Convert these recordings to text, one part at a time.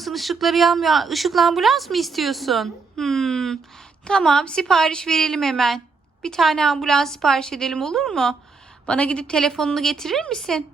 ambulansın ışıkları yanmıyor. Işıklı ambulans mı istiyorsun? Hmm. Tamam sipariş verelim hemen. Bir tane ambulans sipariş edelim olur mu? Bana gidip telefonunu getirir misin?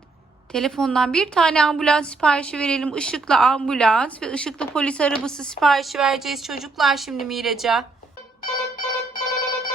Telefondan bir tane ambulans siparişi verelim. Işıklı ambulans ve ışıklı polis arabası siparişi vereceğiz çocuklar şimdi Miraç'a.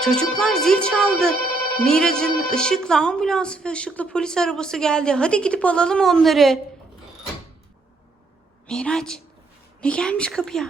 Çocuklar zil çaldı. Miraç'ın ışıklı ambulans ve ışıklı polis arabası geldi. Hadi gidip alalım onları. Miraç ne gelmiş kapıya?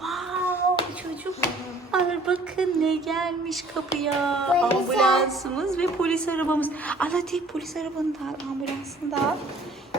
Wow çocuklar bakın ne gelmiş kapıya. Polis Ambulansımız ve polis arabamız. Al hadi polis arabanı da al, ambulansını da al.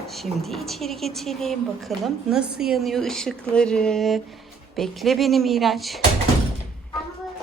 Şimdi içeri geçelim bakalım nasıl yanıyor ışıkları. Bekle beni Miraç. Ama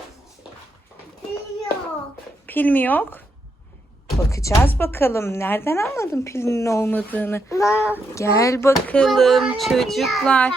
biliyor. Pil mi yok? Bakacağız bakalım. Nereden anladın pilinin olmadığını? Ma, Gel bakalım çocuklar.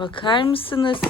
Bakar mısınız?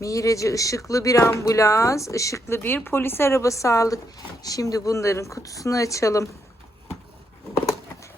Miracı ışıklı bir ambulans, ışıklı bir polis arabası aldık. Şimdi bunların kutusunu açalım.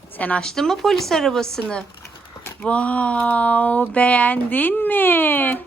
Sen açtın mı polis arabasını? Wow, beğendin mi?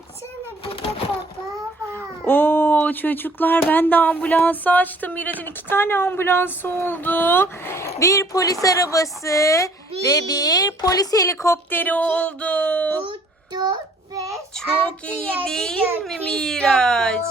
Bir. Oo çocuklar ben de ambulansı açtım. Miraç'ın iki tane ambulansı oldu. Bir polis arabası ve bir polis helikopteri oldu. Dört, beş, Çok iyi değil mi Miraç?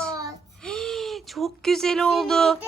Çok güzel oldu.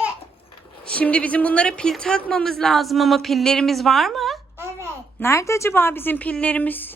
Şimdi bizim bunlara pil takmamız lazım ama pillerimiz var mı? Evet. Nerede acaba bizim pillerimiz?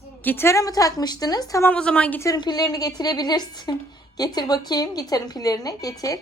Hepsini. Gitara mı takmıştınız? Tamam o zaman gitarın pillerini getirebilirsin. Getir bakayım gitarın pillerini. Getir.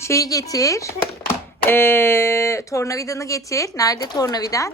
Şeyi getir. Ee, tornavidanı getir. Nerede tornavidan?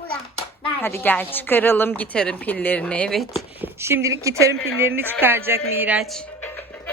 Hadi gel çıkaralım gitarın pillerini. Evet. Şimdilik gitarın pillerini çıkaracak Miraç.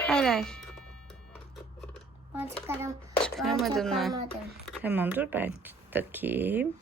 Hayır hayır. Ben çıkarım. Çıkaramadın mı? Ben. Tamam dur ben takayım.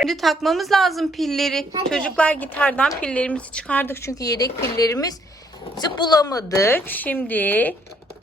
Şimdi takmamız lazım pilleri. Hadi. Çocuklar gitardan pillerimizi çıkardık çünkü yedek pillerimizi bulamadık. Şimdi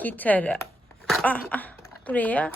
gitara. Ah, ah, buraya.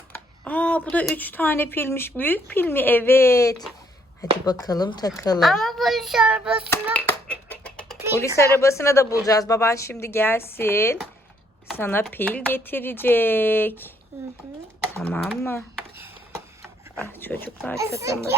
Aa bu da 3 tane pilmiş. Büyük pil mi? Evet. Hadi bakalım takalım. Ama polis arabasına Polis arabasına da bulacağız. Baban şimdi gelsin. Sana pil getirecek. Hı hı. Tamam mı? Ah çocuklar Isık takamadı.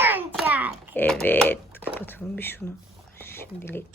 Evet. Kapatalım bir şunu. Şimdilik.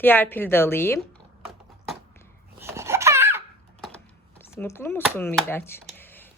Diğer pil de alayım. Mutlu musun Miraç?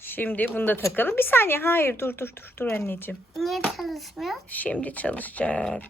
Şimdi bunu da takalım. Bir saniye. Hayır dur dur dur dur anneciğim. Niye çalışmıyor? Şimdi çalışacak.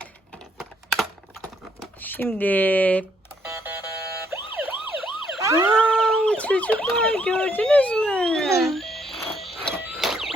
Şimdi. Wow, çocuklar gördünüz mü?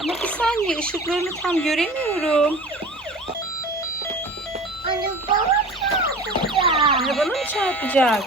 Ama bir saniye ışıklarını tam göremiyorum. Anne baba çarpacak. Arabana mı çarpacak?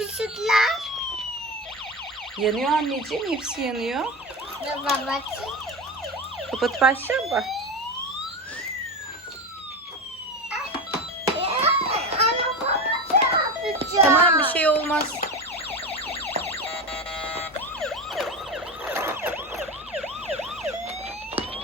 Işıklar Yanıyor anneciğim. Hepsi yanıyor. ve babası. Kapatıp açacağım bak. Anne baba çarpacak. Tamam bir şey olmaz.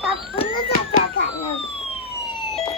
Bak bunu da takalım.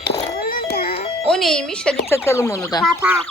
Bunu da. O neymiş? Hadi takalım onu da. Kapak.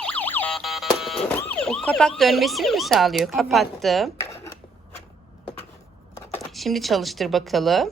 O kapak dönmesini mi sağlıyor? Kapattım. Şimdi çalıştır bakalım.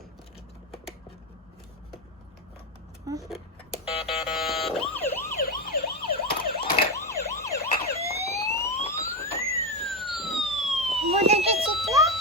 Buradaki ışıklar.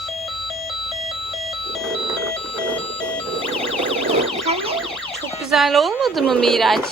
Hani? Çok güzel olmadı mı Miraç?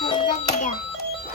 Hızlı gider. Hı.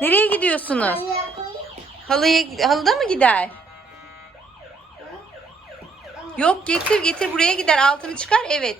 Nereye gidiyorsunuz? Halıya, halıda mı gider? Yok getir getir buraya gider. Altını çıkar. Evet.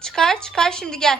Çıkar çıkar şimdi gel.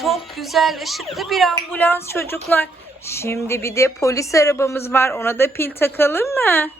Çok güzel ışıklı bir ambulans çocuklar. Şimdi bir de polis arabamız var. Ona da pil takalım mı? Evet.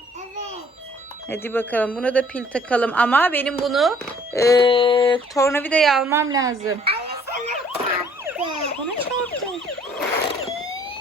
Hadi bakalım buna da pil takalım ama benim bunu eee tornavidayı almam lazım. Anne sana çarptı. Bana çarptı.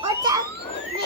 O bir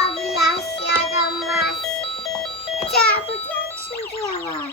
ambulans yaramaz. Çarpacaksın duvara.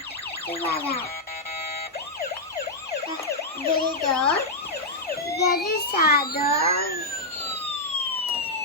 Duvara. Geri dön. Geri sağa dön.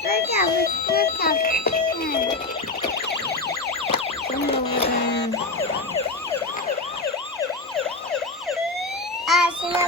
Böyle avuçuna tak. Aa, şuna bakar mısın?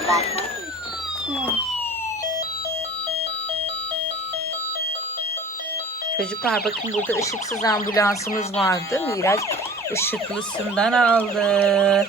Çocuklar bakın burada ışıksız ambulansımız vardı. Miraç ışıklısından aldı.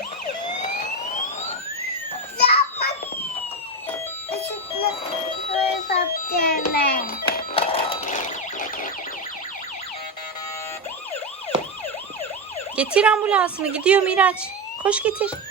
Getir ambulansını gidiyor Miraç. Koş getir.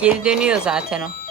Geri dönüyor zaten o.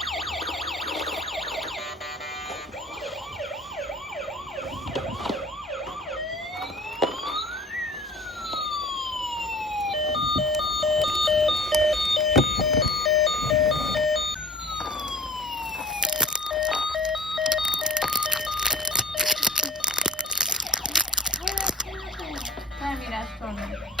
Ver Miraç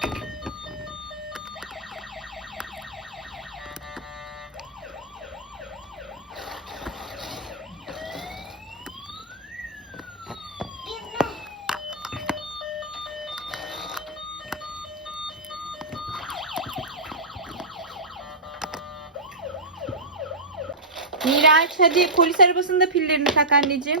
Miraç hadi polis arabasında pillerini tak anneciğim.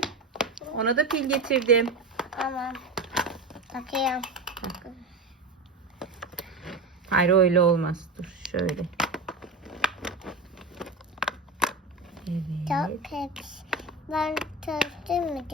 Ona da pil getirdim. Tamam. Takıyorum. Hayır öyle olmaz. Dur şöyle. Evet. Çok hepsi. Ben çalıştım mı?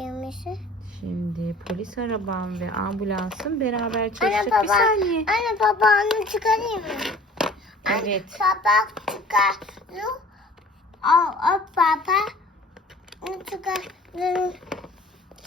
Şimdi polis arabam ve ambulansın beraber Anne çalışacak. Bir baba. saniye. Anne baba onu çıkarayım mı? Anne, Evet. Baba çıkarıyor. Al, al baba.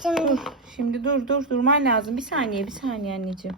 Şimdi. Şimdi dur dur durman lazım. Bir saniye bir saniye anneciğim.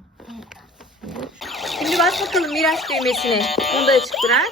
Şimdi bas bakalım Miraç düğmesine. Onu da açık bırak.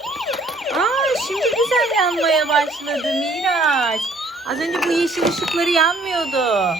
Aa şimdi güzel yanmaya başladı Miraç. Az önce bu yeşil ışıkları yanmıyordu.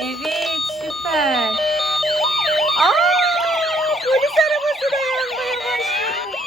Evet süper. Aa polis arabası da yanmaya başladı.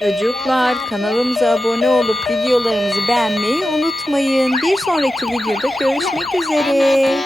Çocuklar kanalımıza abone olup videolarımızı beğenmeyi unutmayın. Bir sonraki videoda görüşmek üzere.